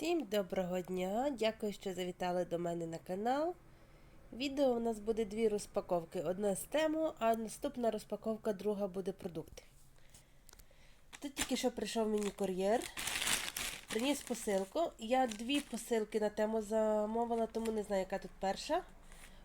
Всім доброго дня! Дякую, що завітали до мене на канал. Відео у нас буде дві розпаковки. Одна з тему, а наступна розпаковка друга буде продукти. Тут тільки що прийшов мені кур'єр. Приніс посилку. Я дві посилки на тему замовила, тому не знаю, яка тут перша.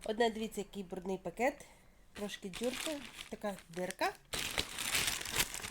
Одна, дивіться, який брудний пакет. Трошки дюрка, така дирка.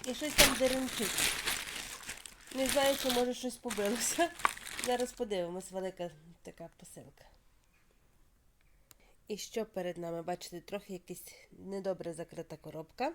І щось там деренчить. Не знаю, чи може щось побилося. Зараз подивимось, велика така посилка. І що перед нами? Бачите, трохи якась недобре закрита коробка.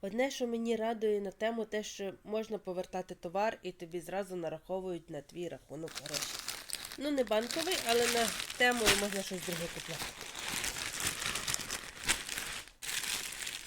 Одне, що мені радує на тему, те, що можна повертати товар і тобі зразу нараховують на твій рахунок гроші. Ну, не банковий, але на тему можна щось друге купляти.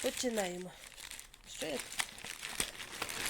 Починаємо. Що я тут?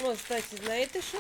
О, кстати, знаєте що?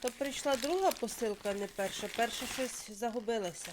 То прийшла друга посилка, а не перша. Перша щось загубилася.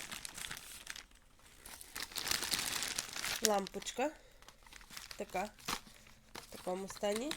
Лампочка. Така. В такому стані.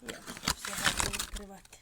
Це все відкривати.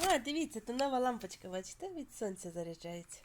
А, дивіться, то нова лампочка, бачите, від сонця заряджається.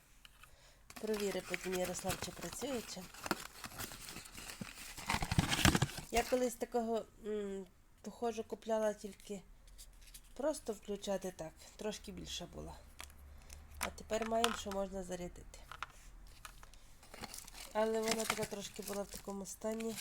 Провіри потім Ярослав, чи працює, чи. Я колись такого похоже купляла тільки просто включати так, трошки більша була. А тепер маємо, що можна зарядити. Але вона така трошки була в такому стані.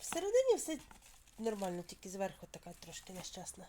Всередині все нормально, тільки зверху така трошки нещасна.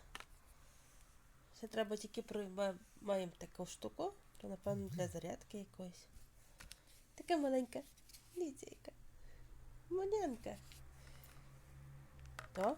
Все треба тільки про... маємо таку штуку, то напевно для зарядки якоїсь. Така маленька. Дивіться. Малянка. То.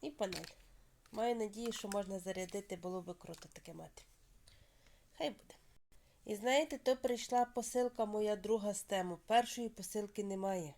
І панель. Маю надію, що можна зарядити, було би круто таке мати. Хай буде. І знаєте, то прийшла посилка моя друга з тему. Першої посилки немає.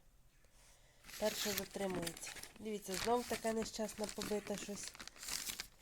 Перша затримується. Дивіться, знов така нещасна побита щось.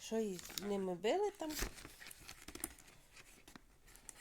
Що її ними били там?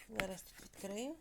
Зараз тут відкрию.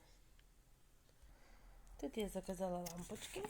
Тут я заказала лампочки.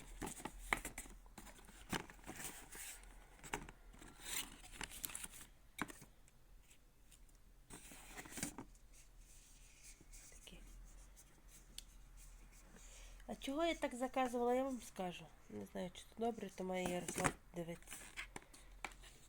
А чого я так заказувала, я вам скажу. Не знаю, чи це добре, то має Ярослав дивитися.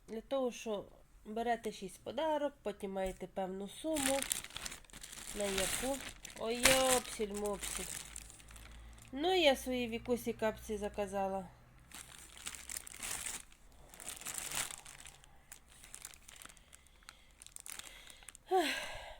Для того, що берете 6 подарок, потім маєте певну суму, на яку. Ой, йопсіль мопсіль. Ну, я свої вікусі капці заказала.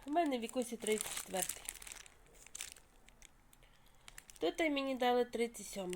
У мене вікусі 34. Тут мені дали 37.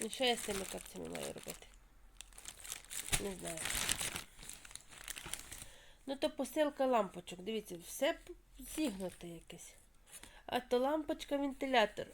І що я з цими капцями маю робити? Не знаю. Ну, то посилка лампочок. Дивіться, все зігнуте якесь. А то лампочка вентилятор.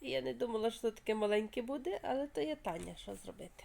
Я не думала, що таке маленьке буде, але то є Таня, що зробити.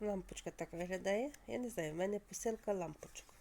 Лампочка так виглядає. Я не знаю, в мене посилка лампочок.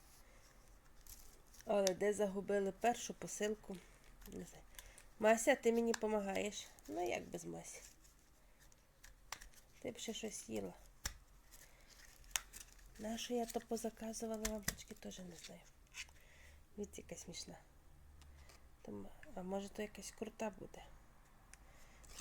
Але де загубили першу посилку? Не знаю. Мася, ти мені допомагаєш? Ну як без Масі? Ти б ще щось їла. Нащо я то позаказувала лампочки, теж не знаю. Від яка смішна. Там, а може то якась крута буде.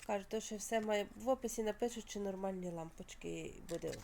Кажуть, то, що все має. В описі напишуть, чи нормальні лампочки буде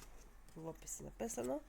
в описі написано.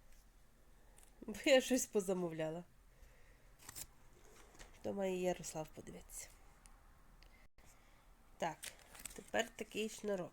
Бо я щось позамовляла. То має Ярослав подивитися. Так, тепер такий шнурок.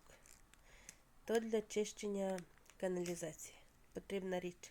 То для чищення каналізації. Потрібна річ.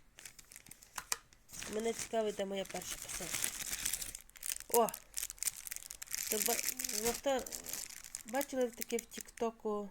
Мене цікавить, де моя перша посилка. О! То ба... Бачили таке в Тіктоку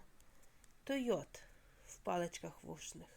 Тойот в паличках вушних.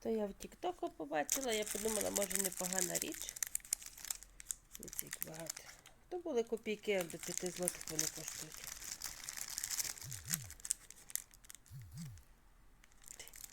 То я в Тіктоку побачила, я подумала, може непогана річ. Як багато. То були копійки, до 5 злотих вони коштують.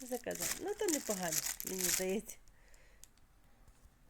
Заказав. Ну то непогано, мені здається.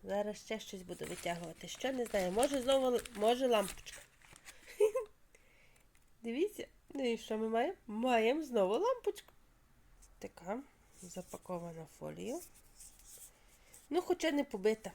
Зараз ще щось буду витягувати. Що не знаю, може знову може лампочка. Дивіться, ну і що ми маємо? Маємо знову лампочку. Така запакована фолією. Ну, хоча не побита.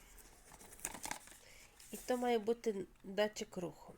І то має бути датчик руху.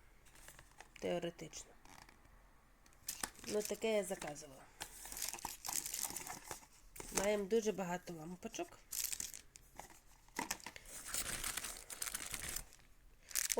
Теоретично. Ну, таке я заказувала. Маємо дуже багато лампочок.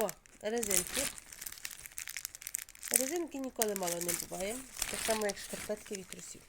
О, резинки. Резинки ніколи мало не буває. Так само, як шкарпетки від трусів.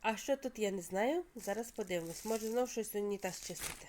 А що тут я не знаю. Зараз подивимось. Може знов щось унітаз чистити.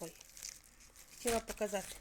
Ой. Хотіла показати.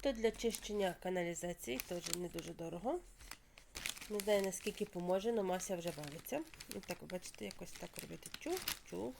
То для чищення каналізації, теж не дуже дорого. Не знаю наскільки поможе, але Мася вже бавиться. І так, бачите, якось так робити. Чух, чух.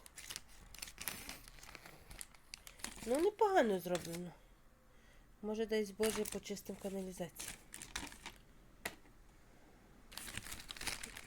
Ну, непогано зроблено. Може, дасть Боже, почистим каналізацію.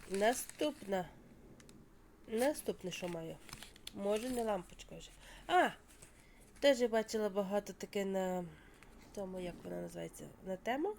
Наступна. Наступне, що маю. Може, не лампочка вже. А! Теж я бачила багато таке на тому, як вона називається, на тему.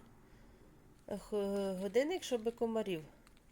Годинник, щоб комарів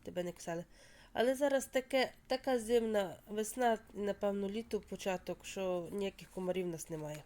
тебе не кусали. Але зараз таке, така зимна весна, напевно, літо початок, що ніяких комарів у нас немає.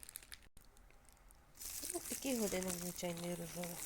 Ось такий годинник, звичайний рожовий.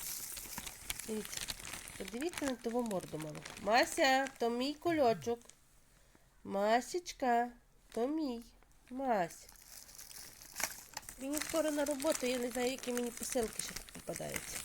Дивіться. Подивіться на того морду малу. Мася, то мій кульочок. Масічка, то мій. Мась. Мені скоро на роботу, я не знаю, які мені посилки ще попадаються.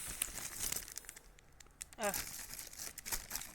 А,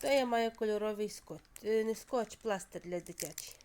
то я маю кольоровий скотч. Е, Не скотч, пластир для дитячий.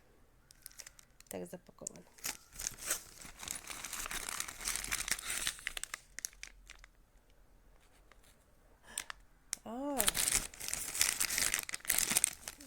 Так запаковано. А,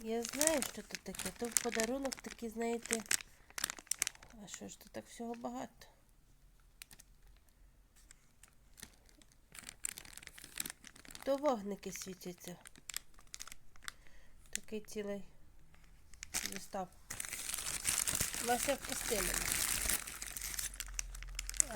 я знаю, що тут таке. То в подарунок такий, знаєте. А що ж тут так всього багато? То вогники світяться. Такий цілий застав. Вася впусти мене. А.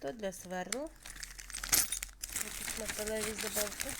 То для сверла. Якісь металеві забавки.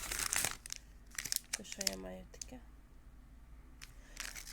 То що я маю таке?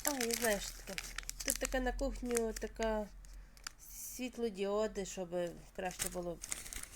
А, я знаю, що таке. Тут така на кухню така світлодіоди, щоб краще було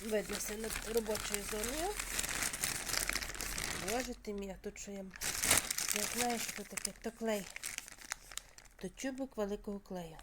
видно все над робочою зоною. Боже ти мій, а тут що я. Я знаю, що таке. То клей. То чубик великого клею.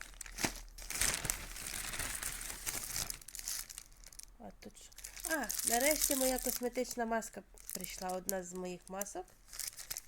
А тут що? А, нарешті моя косметична маска прийшла. Одна з моїх масок.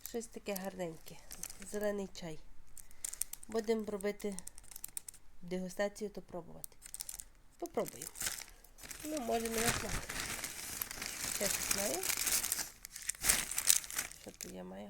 Щось таке гарненьке. Зелений чай. Будемо робити дегустацію, то пробувати. Попробуємо. Ну, може не на смак. Ще маю. Що тут я маю?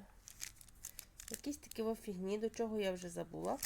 Якісь такі фігні, до чого я вже забула.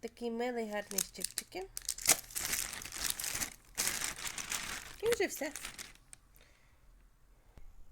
Такий милий гарний щипчики. І вже все.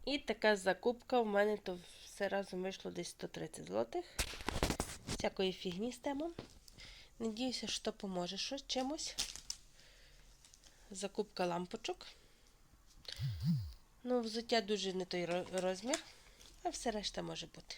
І така закупка в мене то все разом вийшло десь 130 злотих. Всякої фігні з тему. Надіюся, що поможе чимось. Закупка лампочок. Ну, взуття дуже не той розмір, а все решта може бути.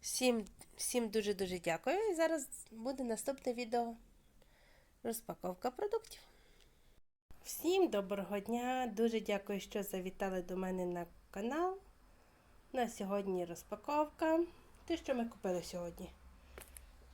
Всім, всім дуже-дуже дякую. І зараз буде наступне відео. Розпаковка продуктів. Всім доброго дня! Дуже дякую, що завітали до мене на канал. На сьогодні розпаковка. Те, що ми купили сьогодні.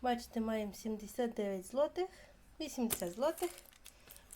Бачите, маємо 79 злотих, 80 злотих.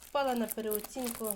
Впала на переоцінку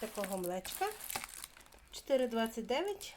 такого млечка. 4,29.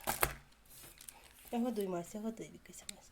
Я годуй Мася, годуй Вікася Мася.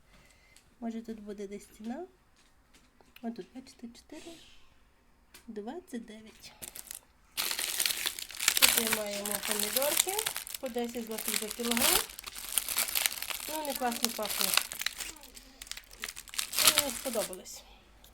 Може тут буде десь ціна? Ось бачите, 4. 29. Тут ми маємо помідорки по 10 злотих за кілограм. Ну, вони класно пахнуть. Ну, Мені сподобалось.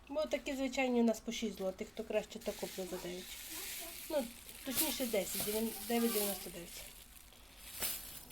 Бо такі звичайні у нас по 6 злотих, то краще то куплю за 9. Ну, точніше 10, 9,99.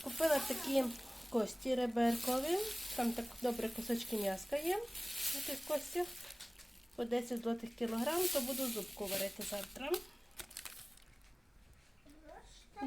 Купила такі кості реберкові. Там так добре кусочки м'яска є на тих костях. по 10 злотих кілограм, то буду зубку варити завтра.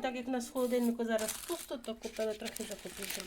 Так як в нас в холодильнику зараз пусто, то купили трохи закупів.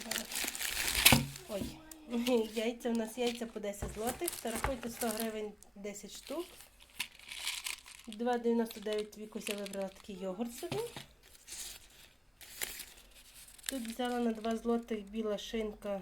Ой, яйця у нас яйця по 10 злотих. Та рахуйте 100 гривень 10 штук. 2,99 вікуся вибрала такий йогурт собі. Тут взяла на 2 злотих біла шинка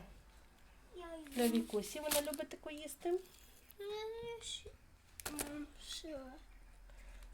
для вікусі. Вона любить таку їсти.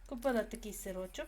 Купила такий сирочок.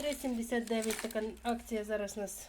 3,79 така акція зараз у нас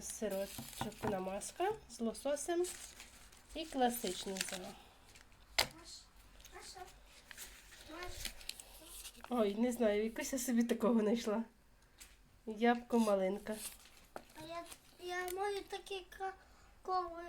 сирочок намазка з лососем і класичний взяла. Ой, не знаю, якось я собі такого знайшла. Ябко малинка. А я, я маю такі коли,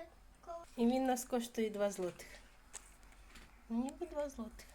коли. І він нас коштує 2 злотих. Ніби 2 злотих.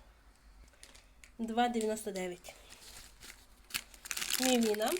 2,99. Мівіна.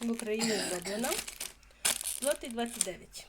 В Україні зроблена. Злотий 29.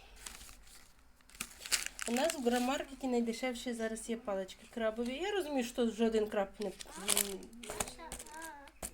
У нас в громаркеті найдешевші зараз є палички крабові. Я розумію, що тут жоден краб не,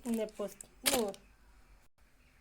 не пост. Ну,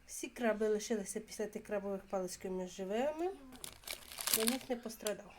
всі краби лишилися після тих крабових паличків між живими. Я них не пострадав.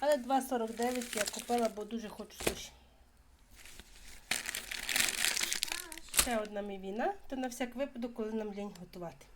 Але 2,49 я купила, бо дуже хочу суші. Ще одна мівіна, то на всяк випадок, коли нам лінь готувати.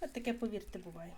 Ось таке, повірте, буває.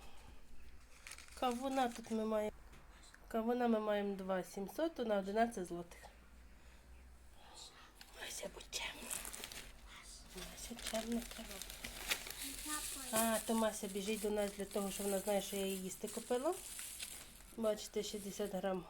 Кавуна тут ми маємо. Кавуна ми маємо 2,700, то на 11 злотих. Ось будь чемна. Ось чемна треба. А, Томася біжить до нас для того, що вона знає, що я її їсти купила. Бачите, 60 грам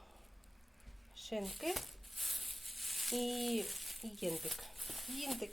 шинки і єндик. Єндик.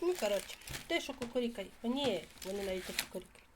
Ну, коротше, те, що кукурікає. О, ні, вони навіть не кукурікають.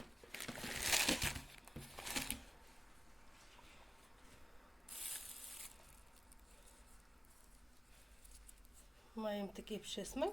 Маємо такий присмак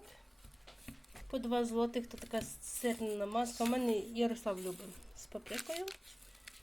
по 2 злотих, то така сирна намазка. У мене Ярослав любить з паприкою.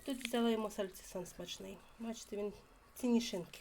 Тут взяла йому сальцісон смачний. Бачите, він ціні шинки.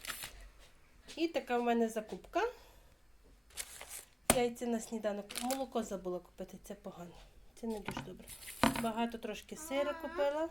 І така в мене закупка. Яйця на сніданок. Молоко забула купити, це погано. Це не дуже добре. Багато трошки сира купила.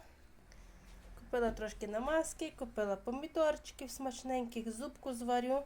Купила трошки намазки, купила помідорчиків смачненьких, зубку зварю. У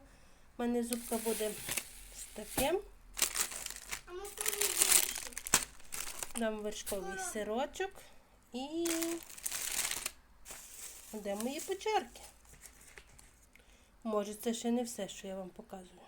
мене зубка буде з таким. Дам вершковий сирочок і де мої почарки. Може, це ще не все, що я вам показую.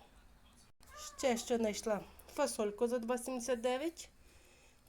Ще що знайшла фасольку за 2,79,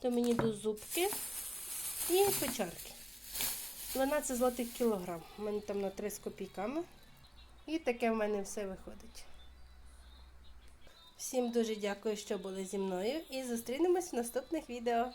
то мені до зубки і печарки. 12 злотих кілограм. У мене там на 3 з копійками. І таке в мене все виходить. Всім дуже дякую, що були зі мною, і зустрінемось в наступних відео.